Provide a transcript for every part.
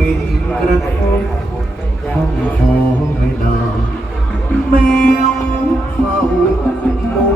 เป็นกระทงห้องขอเวลาแมวเผาหมู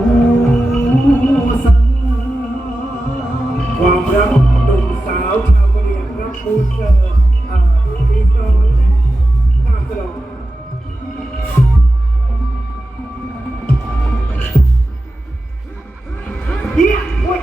สังความรักหนุ่มสาวชาวกะเหรี่ยงรักมูเซอร์อ่ามีซอยและตามตลอดเฮียโอ๊ย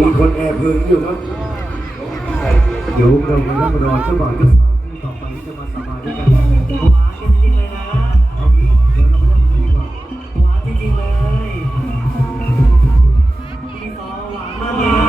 มีคนแอบหึงอยู่ครับ เดี๋ยวเราต้องรอเจ้าบ่าวเจ้าสาวคู่ต่อไปจะมาสาบานด้วยกันหวานจริงๆเลยนะเอางี้เดี๋ยวเราไปเริ่มกันดีกว่าหวานจริงๆเลยพี่ซอหวานมากเลยนะ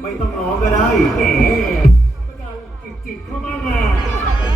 ไม่ต้องร้องก็ได้แหมจิกๆเข้ามามา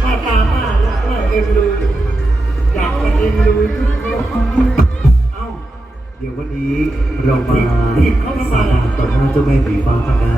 หน้าตามาแล้วก็เอ็นดูอยากจะเอ็นดูทุกคน เดี๋ยววันนี้เรามาสาบานต่อหน้าเจ้าแม่ผีฟ้ากันนะ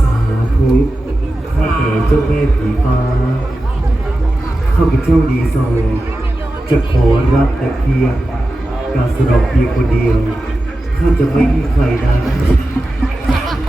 สาธุข้าแต่เจ้าแม่ผีฟ้าข้าพเจ้าดีโซจะขอรับแต่เพียงการสนองเพียงคนเดียวข้าจะไม่มีใครนั้น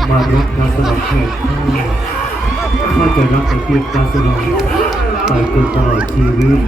มารับการสนองแขกข้าข้าจะรับแต่เพียงการสนองไปจนตลอดชีวิต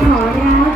ขอรับ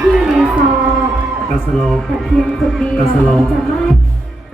พี่รีซอร์กาสลองแต่เพียงคนเดียวกาสลองจะไม่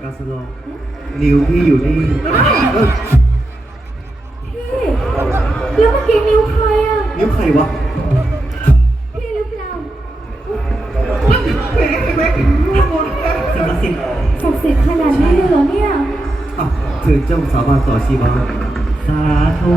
กาสลองนิวพี่อยู่นี่เอ้ยพี่แล้วเมื่อกี้นิ้วใครอะนิ้วใครวะพี่หรือเปล่าสิ่งศักดิ์สิทธิ์ศักดิ์สิทธิ์ขนาดนี้เลยเหรอเนี่ยอะเชิญเจ้าสาบานต่อชีวะสาธุ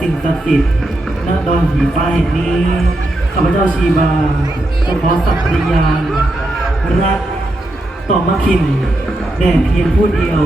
สิ่งศักดิ์สิทธิ์ ณดอนหีฟ้าแห่งนี้ข้าพเจ้าชีบาจะขอสัตย์ปฏิญาณรักต่อมะขินแด่เพียงผู้เดียว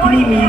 ที่นี่มี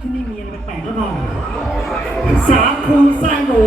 ที่นี่มีอะไรแปลกหรือเปล่าสาคูไส้หมู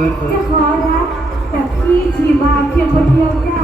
ว่าเปิดเปิดจะขอรักแต่พี่ชีวาเพียงคนเดียวจ้ะ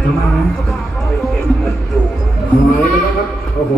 เดี๋ยวมานะหายไปแล้วครับโอ้โห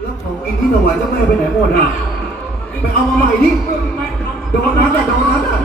แล้วของเองที่ถวายเจ้าแม่ไปไหนหมดอะไปเอามาใหม่ดิโดนนั้นอะโดนนั้นอะ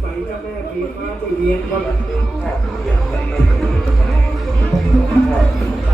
ใส่เจ้าแม่ผีฟ้าจะเยียนก่อน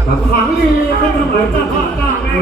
ครับขังดีไม่ทำไมเจ้าพ่อ